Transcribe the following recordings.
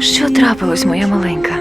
Що трапилось, моя маленька?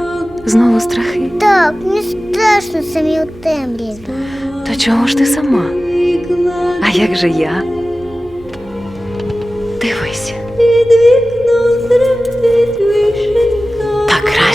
Знову страхи. Так, мені страшно самі у темряві. То чого ж ти сама? А як же я? Дивись, Під вікном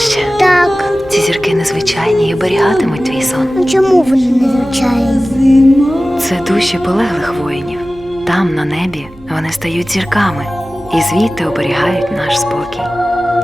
краще. Так, Ці зірки незвичайні і оберігатимуть твій сон. ну чому вони не звичайні? Це душі полеглих воїнів. Там, на небі, вони стають зірками і звідти оберігають наш спокій.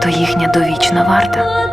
То їхня довічна варта.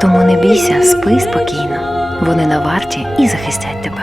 Тому не бійся, спи спокійно. Вони на варті і захистять тебе.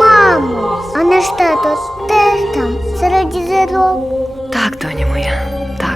Мамо, а наш тато теж там, серед зірок. Так, доня моя, так.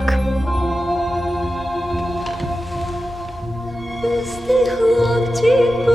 пусти хлопчику, вишенько